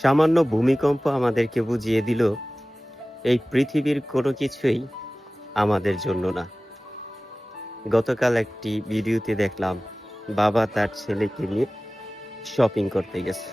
সামান্য ভূমিকম্প আমাদেরকে বুঝিয়ে দিল, এই পৃথিবীর কোনো কিছুই আমাদের জন্য না। গতকাল একটি ভিডিওতে দেখলাম, বাবা তার ছেলেকে নিয়ে শপিং করতে গেছে।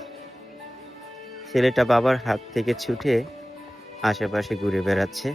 ছেলেটা বাবার হাত থেকে ছুটে আশেপাশে ঘুরে বেড়াচ্ছে,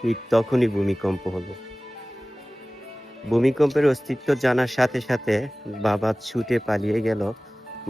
ঠিক তখনই ভূমিকম্প হলো। ভূমিকম্পের অস্তিত্ব জানার সাথে সাথে বাবা ছুটে পালিয়ে গেল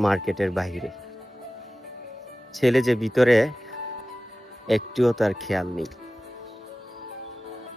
মার্কেটের বাইরে। ছেলে যে ভিতরে, একটিও তার খেয়াল নেই।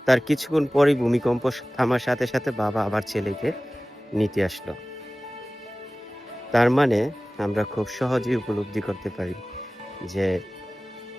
তার কিছুক্ষণ পরেই ভূমিকম্প থামার সাথে সাথে বাবা আবার ছেলেকে নিতে আসলো। তার মানে আমরা খুব সহজেই উপলব্ধি করতে পারি যে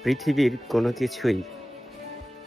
পৃথিবীর কোনো কিছুই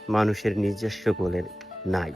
মানুষের নিজস্ব বলে নাই।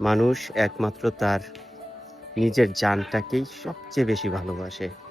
মানুষ একমাত্র তার নিজের জানটাকেই সবচেয়ে বেশি ভালোবাসে।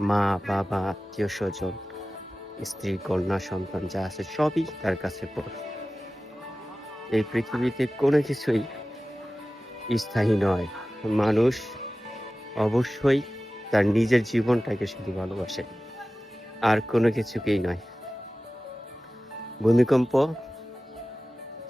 মা, বাবা, আত্মীয় স্বজন স্ত্রী কন্যা, সন্তান যা আছে সবই তার কাছে পড়। এই পৃথিবীতে কোনো কিছুই স্থায়ী নয়। মানুষ অবশ্যই তার নিজের জীবনটাকে শুধু ভালোবাসে। আর কোনো কিছুকেই নয়। ভূমিকম্প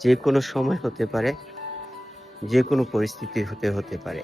যে কোনো সময় হতে পারে, যে কোনো পরিস্থিতি হতে হতে পারে।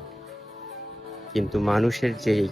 কিন্তু মানুষের যেই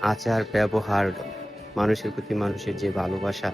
আচার ব্যবহার মানুষের প্রতি মানুষের যে ভালোবাসা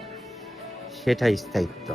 সেটাই স্থায়িত্ব।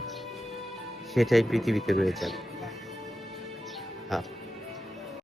সেটাই পৃথিবীতে রয়ে যাবে। হ্যাঁ।